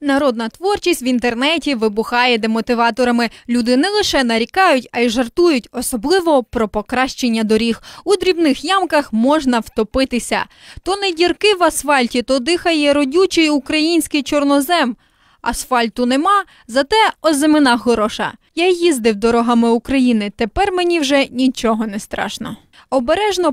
Народна творчість в інтернеті вибухає демотиваторами. Люди не лише нарікають, а й жартують, особливо про покращення доріг. У дрібних ямках можна втопитися. То не дірки в асфальті, то дихає родючий український чорнозем. Асфальту нема, зате озимина хороша. Я їздив дорогами України, тепер мені вже нічого не страшно. Обережно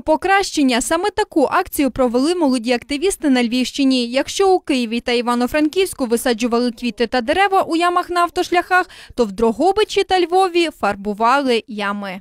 покращення саме таку акцію провели молоді активісти на Львівщині. Якщо у Києві та Івано-Франківську висаджували квіти та дерева у ямах на автошляхах, то в Дрогобичі та Львові фарбували ями.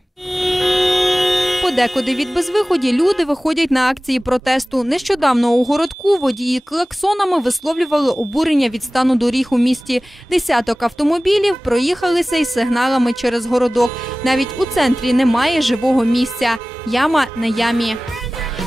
Подекуди від безвиході люди виходять на акції протесту. Нещодавно у городку водії клаксонами висловлювали обурення від стану доріг у місті. Десяток автомобілів проїхалися із сигналами через городок. Навіть у центрі немає живого місця. Яма на ямі.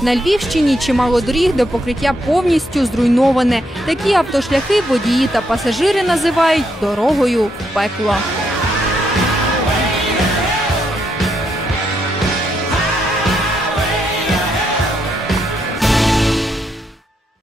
На Львівщині чимало доріг, де покриття повністю зруйноване. Такі автошляхи водії та пасажири називають дорогою в пекло.